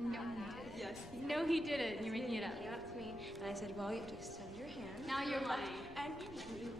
No, he didn't. Yes. No, he didn't. You're making it up. Yeah, it's me. And I said, well, you have to extend your hand. Now you're lying. And you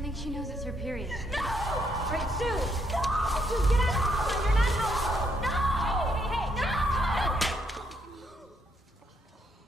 don't think she knows it's her period. No! All right, Sue. No! Sue, get out of the You're not helping. No! Hey, hey, hey. No!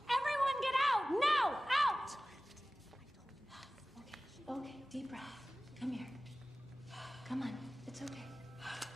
Everyone get out! Now! Out! Okay, okay, deep breath. Come here. Come on, it's okay.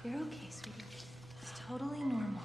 You're okay, sweetie. It's totally normal.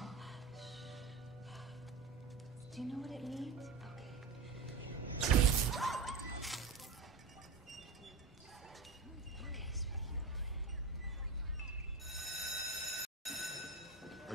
Do you know what it means?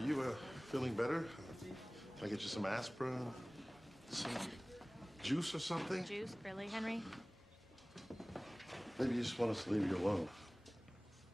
You uh, feeling better? Can I get you some aspirin? Some juice or something? Juice, really, Henry? Maybe you just want us to leave you alone.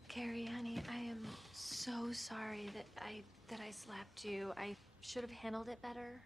Carrie, honey, I am so sorry that I that I slapped you. I should have handled it better.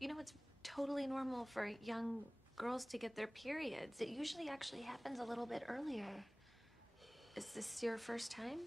You know, it's totally normal for young girls to get their periods. It usually actually happens a little bit earlier. Is this your first time?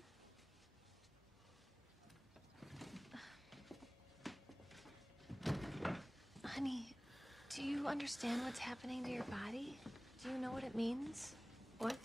Honey, do you understand what's happening to your body? Do you know what it means? What?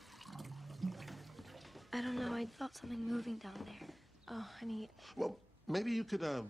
I don't know. I felt something moving down there. Oh, honey, Well, maybe you could uh,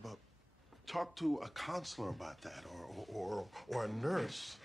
talk to a counselor about that or, or, or a nurse.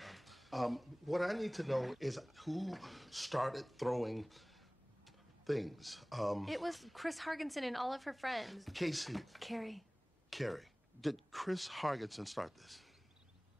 Um, what I need to know is who started throwing things. Um, it was Chris Hargensen and all of her friends. Casey, Carrie, Carrie, did Chris Hargensen start this?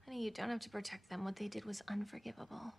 Honey, you don't have to protect them. What they did was unforgivable.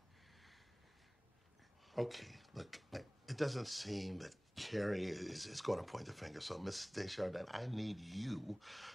Okay, look, it doesn't seem that Carrie is, is going to point the finger. So, Miss Desjardins, I need you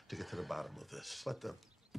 to get to the bottom of this. Let the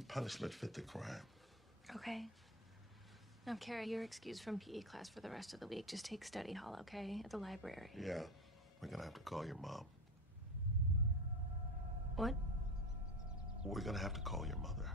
punishment fit the crime. Okay. Now, Carrie, you're excused from PE class for the rest of the week. Just take study hall, okay? At the library. Yeah, we're gonna have to call your mom. What? we're gonna have to call your mother,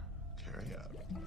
Carrie. Uh,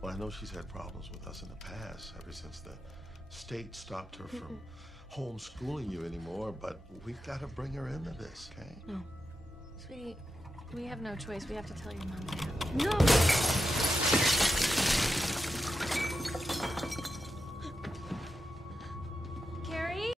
well, I know she's had problems with us in the past, ever since the state stopped her from homeschooling you anymore. But we've got to bring her into this, okay? No. Sweetie, we have no choice. We have to tell your mom that. No!